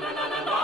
la la la la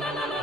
la la la